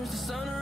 There's the sun